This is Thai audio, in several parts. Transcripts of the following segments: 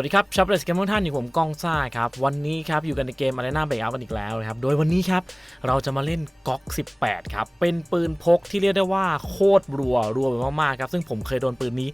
วัสดีครับชอบเลสเกมทุกท่านอยู่ผมกองซ่าครับ วันนี้ครับ อยู่กันในเกม Arena b r e a k Out กันอีกแล้วนะครับ โดยวันนี้ครับ เราจะมาเล่นก๊อก18 ครับ เป็นปืนพกที่เรียกได้ว่าโคตรรัวรัวไปมากๆครับ ซึ่งผมเคยโดนปืนนี้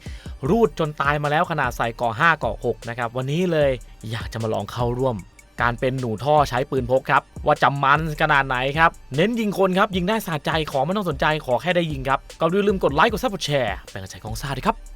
รูดจนตายมาแล้วขนาดใส่ก่อ5ก่อ6นะครับ วันนี้เลยอยากจะมาลองเข้าร่วม การเป็นหนูท่อใช้ปืนพกครับ ว่าจำมันขนาดไหนครับ เน้นยิงคนครับยิงได้สะใจขอไม่ต้องสนใจขอแค่ได้ยิงครับก็อย่าลืมกดไลค์กดซับกดแชร์เป็นกำลังใจของซ่าด้วยครับ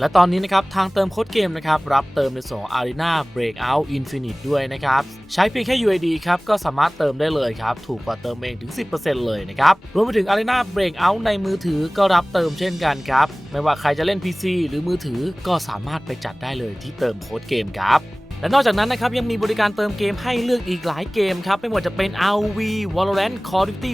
และตอนนี้นะครับทางเติมโค้ดเกมนะครับรับเติมในส่วนของ Arena Breakout Infinite ด้วยนะครับใช้เพียงแค่ UID ครับก็สามารถเติมได้เลยครับถูกกว่าเติมเองถึง 10%เลยนะครับรวมไปถึง Arena Breakout ในมือถือก็รับเติมเช่นกันครับไม่ว่าใครจะเล่น PC หรือมือถือก็สามารถไปจัดได้เลยที่เติมโค้ดเกมครับ และนอกจากนั้นนะครับยังมีบริการเติมเกมให้เลือกอีกหลายเกมครับ ไม่ว่าจะเป็น RV Valorant Call of Duty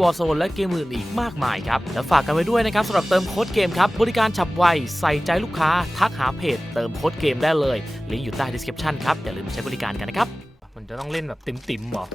Warzone และเกมอื่นอีกมากมายครับ และฝากกันไว้ด้วยนะครับสำหรับเติมโค้ดเกมครับ บริการฉับไว ใส่ใจลูกค้า ทักหาเพจ เติมโค้ดเกมได้เลย ลิงก์อยู่ใต้ description ครับ อย่าลืมใช้บริการกันนะครับ มันจะต้องเล่นแบบติ่มๆหรอ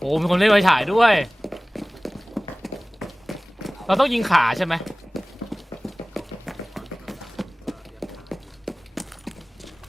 โอ้มีคนเล่นไฟฉายด้วย เราต้องยิงขาใช่ไหม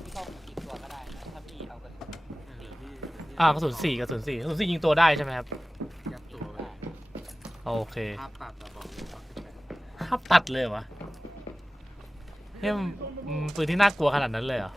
พี่เข้าอีกตัวก็ได้นะถ้าพี่เอากระสุนสี่ อ่ากระสุนสี่กระสุนสี่กระสุนสี่ยิงตัวได้ใช่ไหมครับ ยัดตัวไปโอเคภาพตัดอะบอกเลยว่าเป็นแบบภาพตัดเลยเหรอวะเฮ้ยมันมันปืนที่น่ากลัวขนาดนั้นเลยเหรอ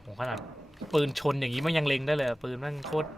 โหขนาดปืนชนอย่างนี้มันยังเล็งได้เลยอะปืนแมันโคตร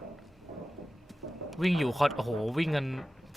วิ่งอยู่คอดโอ้โหวิ่งกัน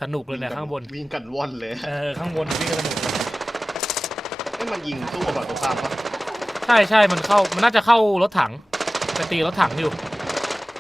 สนุกเลยเนี่ยข้างบน วิ่งกันว่อนเลยเออข้างบนวิ่งกันสนุกเลยไอ้ยมันยิงสู้กับฝั่งตรงข้ามปะใช่ใช่มันเข้า มันน่าจะเข้ารถถัง ไปตีรถถังอยู่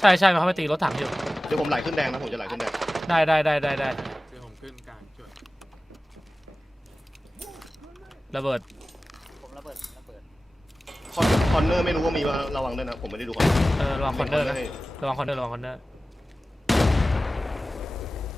ใช่ใช่มันเข้าไปตีรถถังอยู่ เดี๋ยวผมไหลขึ้นแดงนะผมจะไหลขึ้นแดงได้ได้ได้ได้ได้เดี๋ยวผมขึ้นกลางช่วยระเบิดผมระเบิดระเบิดคอนคอนเนอร์ไม่รู้ว่ามีว่าระวังด้วยนะผมไม่ได้ดูคอนเออระวังคอนเนอร์นะระวังคอนเนอร์ระวังคอนเนอร์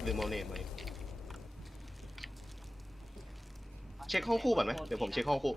ลืมเอาเนตไว้เช็คห้องคู่ก่อนไหมเดี๋ยวผมเช็คห้องคู่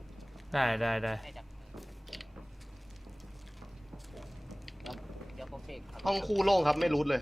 ได้ได้ได้ให้จับแล้วเดี๋ยวผมเสกครับ ห้องคู่โล่งครับไม่รูทเลย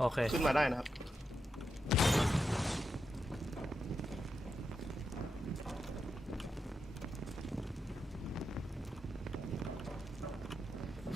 โอเค ขึ้นมาได้นะครับ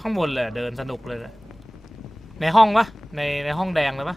ข้างบนเลยเดินสนุกเลยนะในห้องปะในในห้องแดงเลยปะ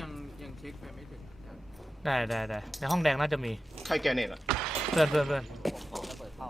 ยังยังเช็คไปไม่ถึงนะได้ได้ได้ในห้องแดงน่าจะมี ใครแกเนตอะ เพื่อนเพื่อนเพื่อน ผมผมระเบิดเข้า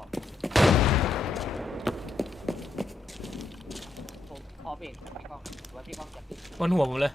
ผม พอเบรกพี่กล้องหรือว่าพี่กล้องจะปิดบนหัวผมเลย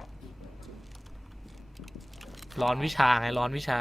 ร้อนวิชาไงร้อนวิชา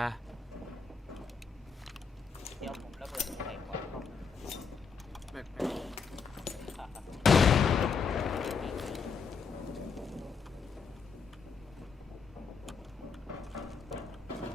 เดี๋ยวผมระเบิดใส่ก่อนกล้องแปลกๆ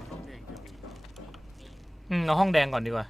ห้องแดงจะมีอืมเอาห้องแดงก่อนดีกว่า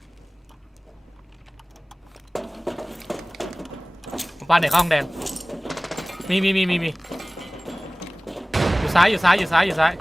ผมปาเด็กห้องแดง มีมีมีมีมีอยู่ซ้ายอยู่ซ้ายอยู่ซ้ายอยู่ซ้าย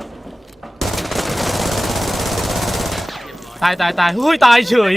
เรียบร้อยตายตายตายเฮ้ยตายเฉย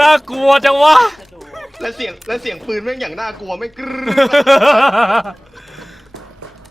น่ากลัวจังวะจะดูและเสียงและเสียงปืนแม่งอย่างน่ากลัวไม่กรึ๊ด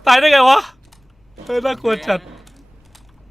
ตายได้ไงวะเฮ้ยน่ากลัวจัด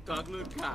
กอดลูดขา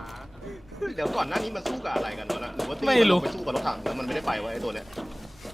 เดี๋ยวก่อนหน้านี้มันสู้กับอะไรกันวะนะหรือว่าตีไม่รู้ นลงไปสู้กับรถถังแล้วมันไม่ได้ไปไวะไอ้ตัวเนี้ย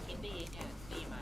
อินดี้เนี่ยตีมา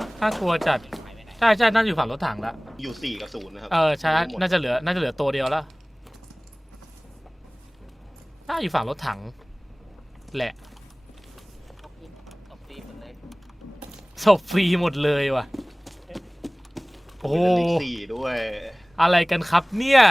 ตีน่ากลัวจัดหายไปไหนใช่ใช่น่าจะอยู่ฝั่งรถถังแล้วอยู่สี่กับศูนย์นะครับเออใช่หมดน่าจะเหลือ น่าจะเหลือตัวเดียวแล้วน่าอยู่ฝั่งรถถัง แหละตบตีตบตีหมดเลยศพฟรีหมดเลยว่ะ โอ้โหมีแต่เลขสี่ด้วย อะไรกันครับเนี่ย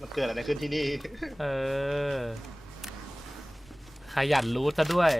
มันเกิดอะไรขึ้นที่นี่ เออขยันรู้ซะด้วย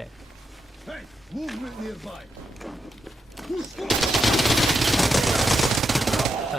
เอ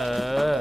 อ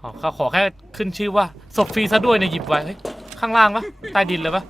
ขอขอขอแค่ขึ้นชื่อว่าศพฟรีซะด้วยเนี่ยหยิบไว้เฮ้ยข้างล่างปะใต้ดินเลยปะ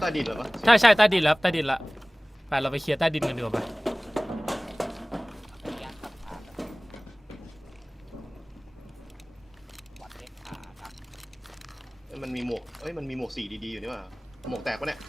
ใต้ดินเหรอปะใช่ใช่ใต้ดินแล้วใต้ดินละไปเราไปเคลียร์ใต้ดินกันดีกว่าไป แยกกับขาแบบวัดเล็กขาครับ เอ้ย มันมีหมวกเอ้ยมันมีหมวกสีดีๆอยู่นี่หว่าหมวกแตกปะเนี่ย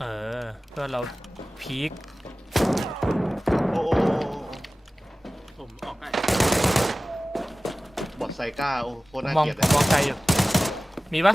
เออเพื่อนเราพีคโอ้โอ้โอ้โอ้ผมออกใกล้บอดไซก้าโอ้โคตรน่ามองเกลียดเลยมองไกลอยู่ มีปะ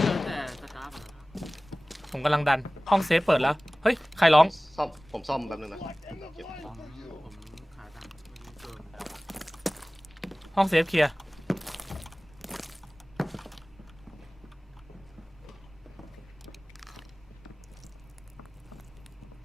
เจอแต่สกาฟอะ ผม กำลังดัน ห้องเซฟเปิดแล้ว เฮ้ย ใครร้อง ซ่อมผมซ่อมแป๊บนึงนะเก็บผมผมขาตั้งมันเกินห้องเซฟเคลียร์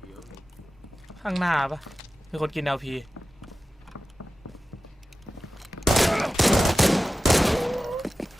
เดี๋ยวข้างหน้าปะมีคนกิน LP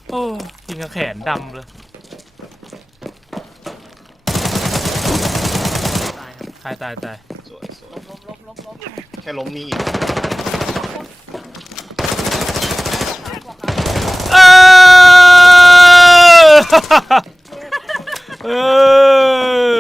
โอ้ยิงกับแขนดำเลย ตายครับตายตายตายสวยสวยล้มล้มล้มล้มล้มแค่ล้มนี่อีกเออเอ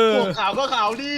อหมวกขาวก็ขาวดิ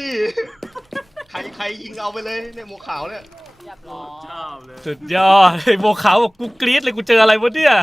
ใครใครยิงเอาไปเลยเนี่ยหมวกขาวเนี่ยเรียบโคร้อตรชยอบเลยสุดยอดไอ้โบวขาวบอกกูกรี๊ดเลยกูเจออะไรวะเนี่ย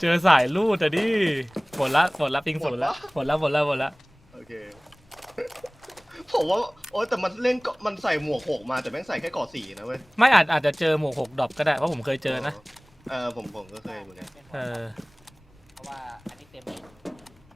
เจอสายลูดอะดิหมดละหมดละปิงศูนย์ละหมดละหมดละหมดละโอเค ผมว่าโอ้ยแต่มันเล่นก็มันใส่หมวกหกมาแต่แม่งใส่แค่เกอดสีนะเว้ยไม่อาจอาจจะเจอหมวกหกดรอปก็ได้เพราะผมเคยเจอนะเออผมผมก็เคยเหมือนกันเป็นเออเพราะว่าอันนี้เต็ม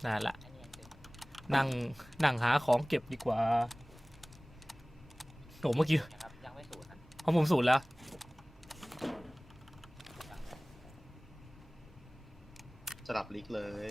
นั่นละอันนี้ยังเต็มนั่งนั่งหาของเก็บดีกว่าโหเมื่อกี้นะครับยังไม่สูญนะของผมศูนย์แล้ว สลับลิกเลย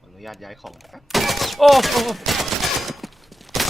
ขออ นุญาตย้ายของแป๊บโอ้โอ้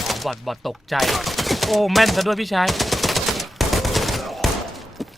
อ๋อบอดบอดตกใจ โอ้แม่นซะด้วยพี่ชาย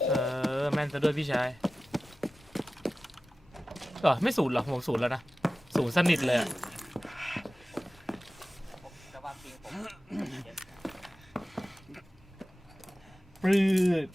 เออแม่นซะด้วยพี่ชายเออไม่ศูนย์หรอผมศูนย์แล้วนะศูนย์สนิทเลยอะผมจะว่าปิงผมเย็นปรืด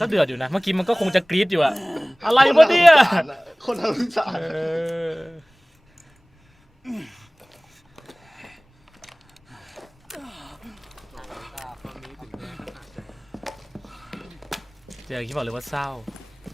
ก็เดือดอยู่นะ เมื่อกี้มันก็คงจะกรี๊ดอยู่อะอะไรวะเนี่ยคนทำสารเออ ก็ตอนนี้ถึงแม้ขนาดใจเจอคิดบอกเลยว่าเศร้า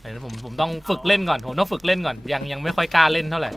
ไหนนะผมผมต้องฝึกเล่นก่อน ผมต้องฝึกเล่นก่อน ยังยังไม่ค่อยกล้าเล่นเท่าไหร่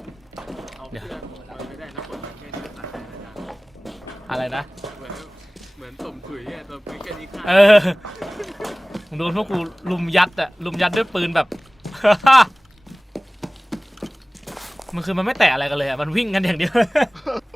เอาเพื่อนมันไม่ได้นะกดแค่นี้ก็ตายแล้วนะอะไรนะ เหมือนเหมือนสมถุยอะตัวปืนแค่นี้ฆ่าเออผมโดนพวกกูลุมยัดอะลุมยัดด้วยปืนแบบ มันคือมันไม่แตะอะไรกันเลยอะมันวิ่งกันอย่างเดียว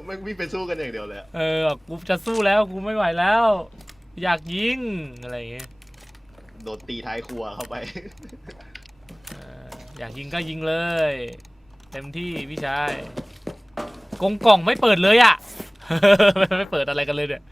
ไม่วิ่งไปสู้กันอย่างเดียวเลยอะเออกูจะสู้แล้วกูไม่ไหวแล้ว อยากยิงอะไรอย่างเงี้ยโดนตีท้ายครัวเข้าไป เอออยากยิงก็ยิงเลย เต็มที่พี่ชายกงกล่องไม่เปิดเลยอะ ไม่เปิดอะไรกันเลยเนี่ย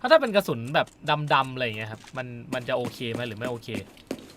ถ้าถ้าเป็นกระสุนแบบดำๆอะไรอย่างเงี้ยครับมันมันจะโอเคไหมหรือไม่โอเค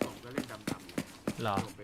ผมก็เล่นดำๆหรอ ผม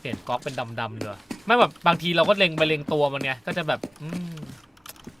เปลี่ยนก๊อกเป็นดำๆเลยไม่แบบบางทีเราก็เล็งไปเล็งตัวมันไงก็จะแบบอืม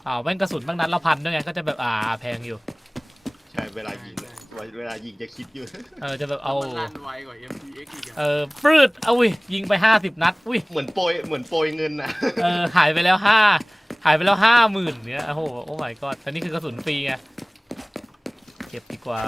อ้าวแม่งกระสุนบางนัดละพันด้วยไงก็จะแบบอ่าแพงอยู่ใช่เวลายิงอะเวลายิงจะคิดอยู่ เออจะแบบเอามันรันไวกว่า MTX อีกอะเออปลืดเอาวิยิงไปห้าสิบนัดอุ้ยเหมือนโปรยเหมือนโปรยเงินนะเออหายไปแล้วห้าหายไปแล้วห้าหมื่นเนี้ยโอ้โหโอ้ my god แต่นี่คือกระสุนฟรีไงเก็บดีกว่า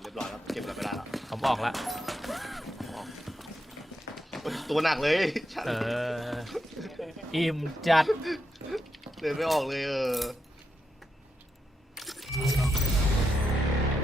เรียบร้อยแล้วเก็บอะไรไม่ได้แล้วผม ออกละโอ้ยตัวหนักเลยฉันเอออิ่มจัดเดินไม่ออกเลยเออ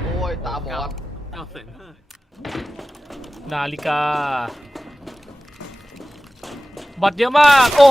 โอ้ย ตาบอดเก้าแสนห้านาฬิกา บัตรเยอะมาก โอ้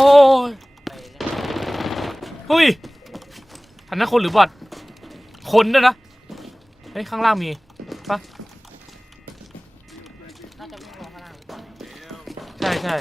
ยไปเล่นเฮ้ยอันนั้นคนหรือบอทคนด้วยนะเฮ้ยข้างล่างมีน่า ใช่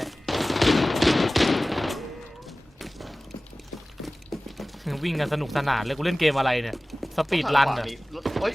ใช่วิ่งกันสนุกสนานเลยกูเล่นเกมอะไรเนี่ย สปีดรันขอะวามีรถเฮ้ย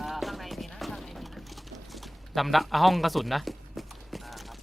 อ่าข้างในมีนะข้างในมีนะดำดะห้องกระสุนนะ อ่าครับ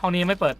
ห้องนี้ไม่เปิด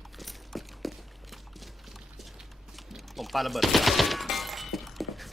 ผมปาระเบิด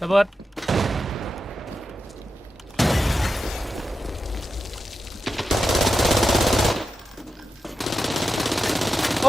ระเบิด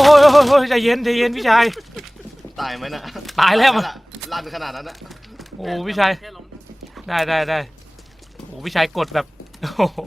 อ้ยโอ้ยโอ้ยใจเย็นใจเย็นพี่ชาย ตายไหมน่ะตายแล้วตะลั่นขนาดนั้นนะโอ้พี่ชาย แค่ล้มได้ได้ได้โอ้พี่ชายกดแบบโอ้โห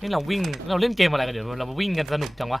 นี่เราวิ่งเราเล่นเกมอะไรกันเดี๋ยวเรามาวิ่งกันสนุกจังวะ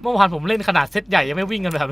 เมื่อวานผมเล่นขนาดเซตใหญ่ยังไม่วิ่งกันแบบ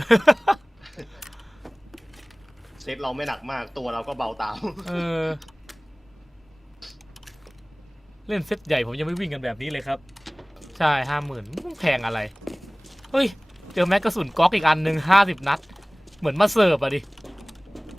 เซฟเราไม่หนักมากตัวเราก็เบาตามเออ เล่นเซตใหญ่ผมยังไม่วิ่งกันแบบนี้เลยครับ ใช่ห้าหมื่นแพงอะไร เฮ้ย เจอแม็กกระสุนก๊อกอีกอันหนึ่งห้าสิบนัด เหมือนมาเสิร์ฟอะดิ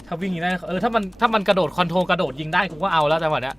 ถ้าวิ่งอย่างนี้ได้เออถ้ามันถ้ามันกระโดดคอนโทรลกระโดดยิงได้กูก็เอาแล้วจังหวะเนี้ย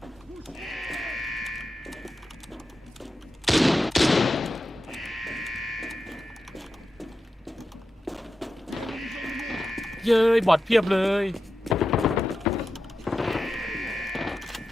เย้ยบอทเพียบเลย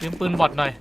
ยืมปืนบอทหน่อย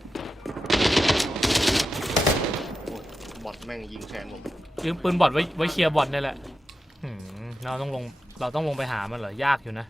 โอ้ยบอท แม่งยิงแทนผมยืมปืนบอทไว้ไว้เคลียร์บอทนี่แหละหืมเราต้องลงเราต้องลงไปหามันเหรอยากอยู่นะ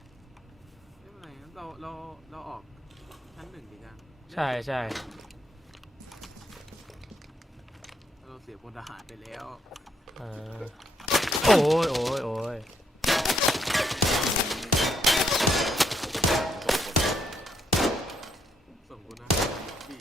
ไม่เป็นไรงั้นเราเราเราออกชั้นหนึ่งดีกันใช่ใช่เราเสียพลทหารไปแล้วเออโอ้ยโอ้ยโอ้ยส่งคุณนะพี่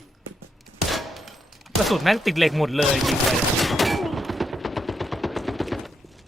กระสุนแม่งติดเหล็กหมดเลยยิงไป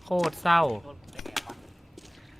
โคตรเศร้า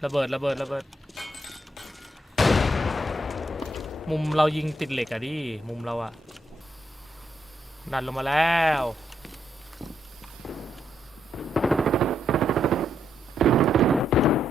ระเบิดระเบิดระเบิด มุมเรายิงติดเหล็กอะดิ มุมเราอะดันลงมาแล้ว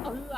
เออ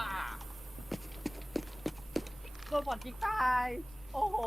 โดนบอดยิงตาย โอ้โห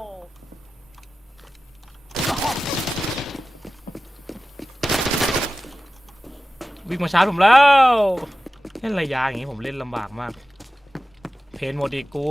วิ่งมาชาร์จผมแล้ว เล่นระยะอย่างนี้ผมเล่นลำบากมาก เพนหมดอีกกู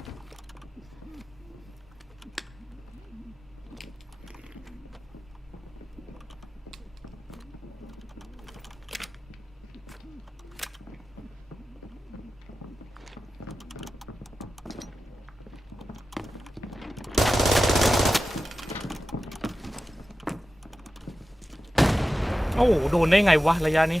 อ้โหโดนได้ไงวะ ระยะนี้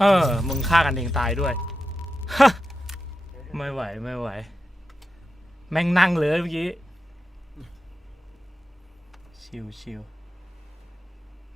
เออ มึงฆ่ากันเองตายด้วยไม่ไหว ไม่ไหว แม่งนั่งเลยเมื่อกี้ ชิวชิว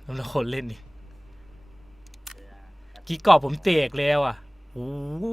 แล้วคนเล่นนี่กีกอบผมเตกแล้วอะโอ้โห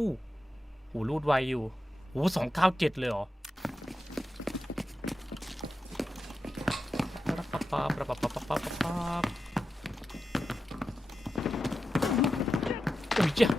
โอ้รูดไวอยู่โอ้สองเก้าเจ็ดเลยเหรอโอ้ยเจ้า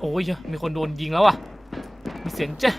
โอ้ยเจ้ามีคนโดนยิงแล้วอะ มีเสียงเจ้า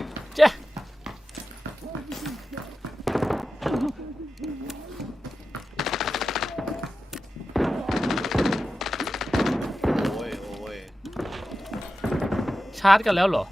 ชาร์จกันแล้วเหรอ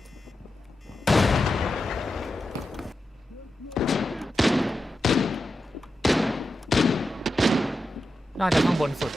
น่าจะข้างบนสุด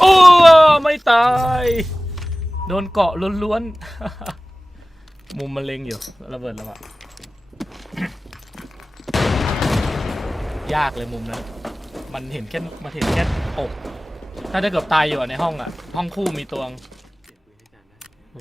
โอ้ ไม่ตาย โดนเกาะล้วนๆ มุมมันเล็งอยู่ ระเบิดแล้วอะยากเลยมุมนั้น มันเห็นแค่มันเห็นแค่อกถ้าได้เกือบตายอยู่อะในห้องอะ ห้องคู่มีตัวง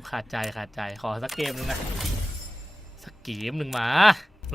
ขาดใจขาดใจขอสักเกมหนึงนะสักเกมหนึ่งมา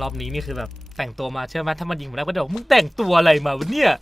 รอบนี้นี่คือแบบแต่งตัวมาเชื่อไหมถ้ามันยิงผมได้ก็เดี๋ยวมึงแต่งตัวอะไรมาวะเนี่ย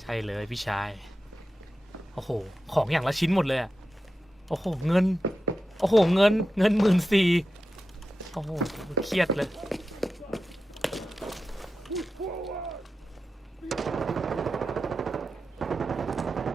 ใช่เลยพี่ชายโอ้โหของอย่างละชิ้นหมดเลยอะโอ้โหเงิน โอ้โหเงินเงินหมื่นสี่โอ้โหเครียดเลย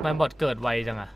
มันบอดเกิดไวจังอะ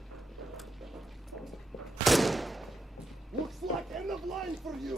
Looks like end of line for you.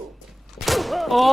โอ้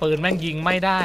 ปืนแม่งยิงไม่ได้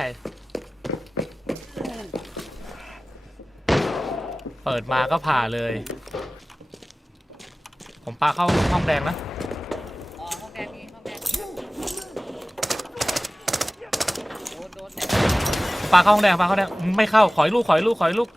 เปิดมาก็ผ่าเลย ผมปาเข้าห้องแดงนะ อ๋อห้องแดงนี้ห้องแดงนี้โดนโดนแต่ปาเข้าห้องแดงปาเข้าห้องแดงไม่เข้า ขอยลูก ขอยลูก ขอยลูก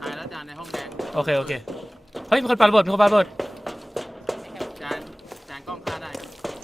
ตายแล้วจานในห้องแดง โอเคโอเคเฮ้ยมีคนปาระเบิดมีคนปาระเบิดไม่ใช่จานจานกล้องฆ่าได้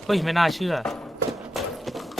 เฮ้ยไม่น่าเชื่อ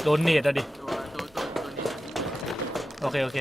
โดนเนตอะดิตัวตัวตัวตัวนี้นะโอเคโอเค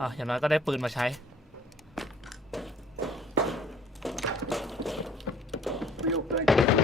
อะอย่างน้อยก็ได้ปืนมาใช้ Feel thank you.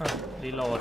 อะรีโหลด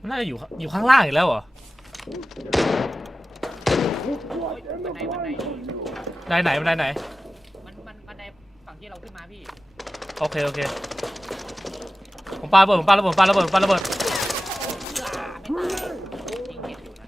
มันน่าจะอยู่อยู่ข้างล่างอีกแล้วเหรอบันไดบันไดได้ไหนมันได้ไหน มันมันบันไดฝั่งที่เราขึ้นมาพี่โอเค โอเค ผมปาระเบิดผมปาระเบิดผมปาระเบิดผมปาระเบิดอ่าไม่ตายยิงเจ็บอยู่นะ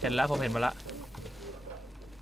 เห็นแล้วผมเห็นมาละ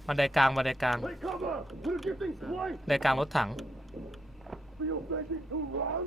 บันไดกลางบันไดกลาง Take cover. We're getting flanked. บันไดกลางรถถัง Feel ready to run.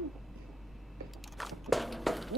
Looks like end of line for you. อย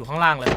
ู่ข้างล่างเลย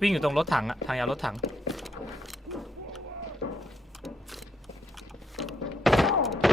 วิ่งอยู่ตรงรถถังอะทางยาวรถถัง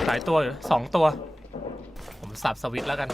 สายตัวอยู่สองตัว ผมสับสวิตแล้วกัน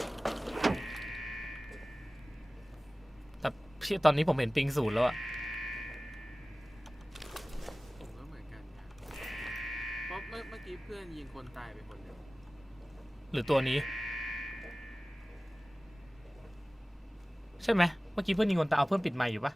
แต่ พี่ตอนนี้ผมเห็นปิงศูนย์แล้วอะผมก็เหมือนกันนะเพราะเมื่อเมื่อกี้เพื่อนยิงคนตายไปคนหนึงหรือตัวนี้ ใช่ไหมเมื่อกี้เพื่อนยิงคนตายเอาเพื่อนปิดไมค์อยู่ปะ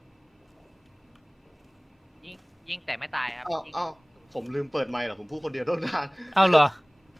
ยิงยิงแต่ไม่ตายครับอ้าวยิงอ้าวผมลืมเปิดไมค์เหรอผมพูดคนเดียวต้นทางเอ้าเหรอ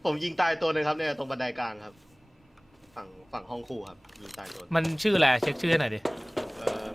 ผมยิงตายตัวหนึงครับเนี่ยตรงบันไดกลางครับ ฝั่งฝั่งห้องคู่ครับยิงตายตัวหนึ่งมันชื่ออะไรเช็คชื่อให้หน่อยดิเออ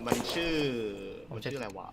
มันชื่อผมมันจะชื่ออะไรวะ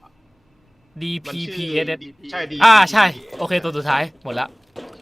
D มัน P ชื่ P อ S S ใช่ดีอ่าใช่ โอเคตัวสุดท้ายหมดละโอเค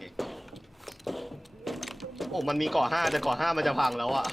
โอ้มันมีก่อห้าแต่ก่อห้ามันจะพังแล้วอะ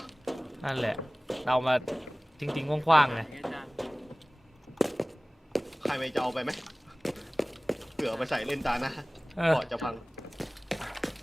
นั่นแหละ เรามาจริงๆกว้างๆไงไงจานใครไม่จะเอาไปไหมเผื่อเอาไปใส่เล่นตาหนะเออก่อนจะพัง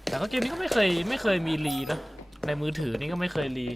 แต่ก็เกมนี้ก็ไม่เคยไม่เคยมีรีนะในมือถือนี่ก็ไม่เคยรี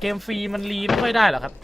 เกมฟรีมันรีไม่ค่อยได้หรอกครับ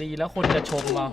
รีแล้วคนจะชมเอา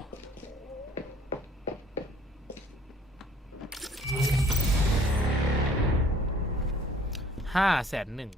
ห้าแสนหนึ่ง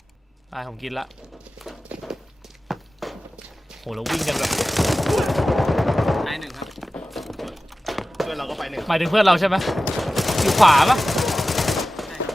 ตายผมกินละ โหเราวิ่งกันแบบนายหนึ่งครับ เพื่อนเราก็ไปหนึ่งหมายถึงเพื่อนเราใช่ไหมอยู่ขวาปะ ใช่ครับ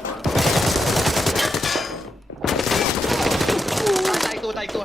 ตายตัวตายตัว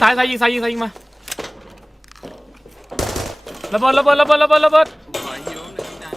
สายสายยิงสายยิงสายยิงมาระเบิดระเบิดระเบิดระเบิดระเบิดผมขอฮิวหนึ่งจาน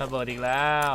ระเบิดอีกแล้ว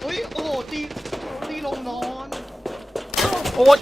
เฮ้ยโอ้โหตีตีลงนอน โอ๊ย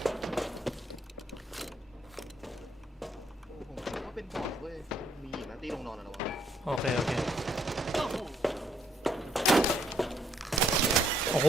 โอ้ผมคิดว่า เป็นบอดเว้ย มีอีกนะตีลงนอนนะระวังโอเค โอเค โอ้โหโอ้โห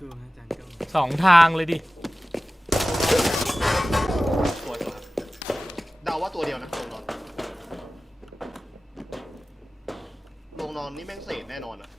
สู้ๆนะจานกล้องสองทางเลยดิ ตัวเดียวครับเดาว่าตัวเดียวนะลงนอนลงนอนนี่แม่งเศษแน่นอนอะ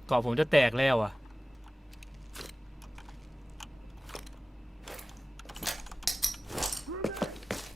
เกาะผมจะแตกแล้วอะ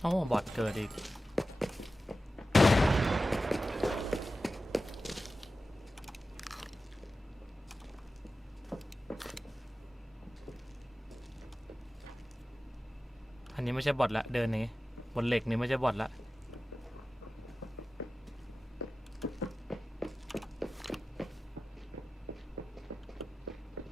โอ้บอทเกิดอีก อันนี้ไม่ใช่บอทละ เดินนี้บนเหล็กนี่ไม่ใช่บอทละ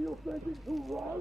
You thinking to run?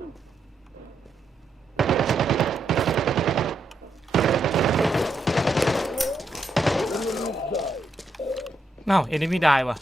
เอ้าเอนิมีได้วะ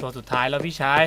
ตัวสุดท้ายแล้วพี่ชาย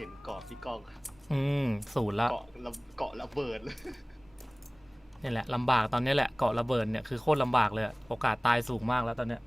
เพิ่งเห็นเกาะพี่กองอืมศูนย์ละเกาะระเกาะระเบิดเลยนี่แหละลำบากตอนนี้แหละเกาะระเบิดเนี่ยคือโคตรลำบากเลยอะโอกาสตายสูงมากแล้วตอนเนี้ย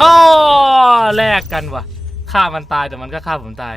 อ๋อแลกกันว่ะฆ่ามันตายแต่มันก็ฆ่าผมตาย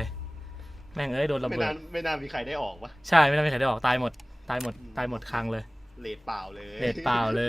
แม่งเอ้ยโดนระไม่เบิด น่าไม่น่ามีใครได้ออกวะใช่ไม่ได้มีใครได้ออกตายหมด ตายหมดตายหมดครั้งเลยเลดเปล่าเลยเลดเปล่าเล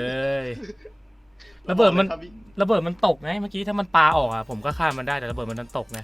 ย ระเบิดมัน ครับพี่ระเบิดมันตกไงเมื่อกี้ถ้ามันปาออกอะผมก็ฆ่ามันได้แต่ระเบิดมันนั้นตกไง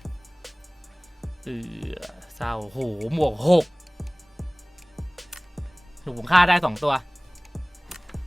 เออเศร้าโหหมวกหกถูกผมฆ่าได้สองตัว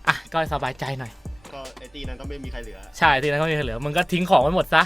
อะ ก็สบายใจหน่อย ก็ไอตีนั้นก็ไม่มีใครเหลือใช่ทีนั้นก็ไม่มีใครเหลือมึงก็ทิ้งของไว้หมดซะ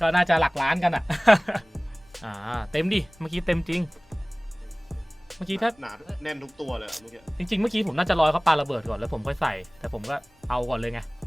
ก็น่าจะหลักล้านกันอะ อ่า เต็มดิ เมื่อกี้เต็มจริง เมื่อกี้ถ้า หนาแน่นทุกตัวเลยอะเมื่อกี้ จริงๆ เมื่อกี้ผมน่าจะรอเขาปาระเบิดก่อนแล้วผมค่อยใส่ แต่ผมก็เอาก่อนเลยไง